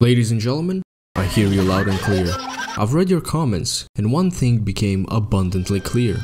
Ladies and gentlemen, I hear you loud and clear. I've read your comments, and one thing became abundantly clear.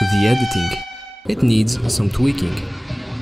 The editing. It needs some tweaking.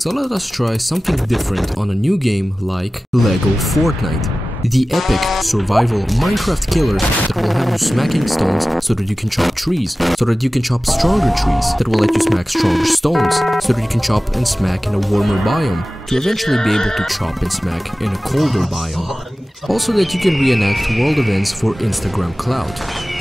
So let us try something different on a new game like LEGO Fortnite. The epic survival Minecraft killer that will have you smacking stones so that you can chop trees, so that you can chop stronger trees that will let you smack stronger stones, so that you can chop and smack in a warmer biome, to eventually be able to chop and smack in a colder biome. Also that you can reenact world events for Instagram clout.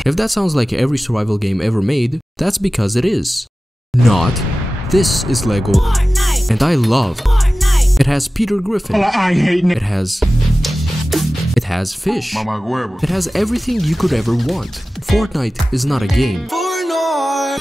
If that sounds like every survival game ever made, that's because it is. Not. This is LEGO, and I love. It has Peter Griffin. Oh, I hate it. It has... It has fish. It has everything you could ever want. Fortnite is not a game.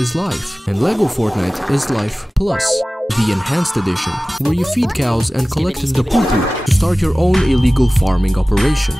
Is life. And LEGO Fortnite is life plus. The Enhanced Edition, where you feed cows and collect the poo-poo to start your own illegal farming operation.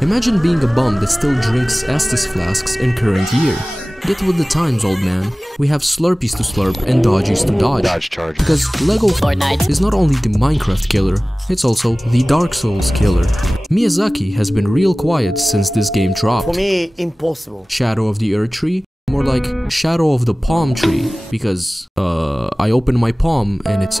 Imagine being a bum that still drinks Estus flasks in current year. Get with the times, old man. We have Slurpees to slurp and Dodgies to dodge. Dodge charge. Because LEGO Fortnite. is not only the Minecraft killer, it's also the Dark Souls killer. Miyazaki has been real quiet since this game dropped. For me, impossible. Shadow of the Erdtree, more like Shadow of the Palm Tree, because, uh, I open my palm and it's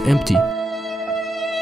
empty.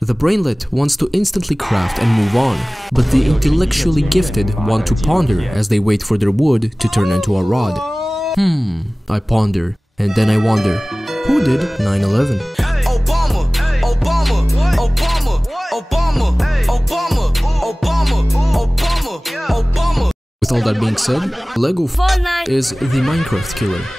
The brainlet wants to instantly craft and move on, but the intellectually gifted want to ponder as they wait for their wood to turn into a rod. Hmm, I ponder, and then I wonder, who did 9-11? Obama, Obama, Obama, Obama, Obama, Obama, Obama, Obama. With all that being said, LEGO Fortnite. is the Minecraft killer.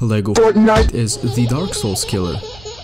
LEGO Fortnite is the Dark Souls killer.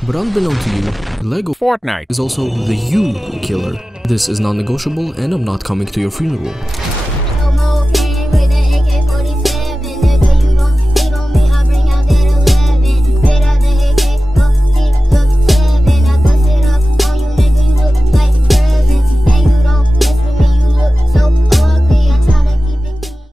But unbeknown to you, LEGO Fortnite. is also the you killer. This is non-negotiable and I'm not coming to your funeral.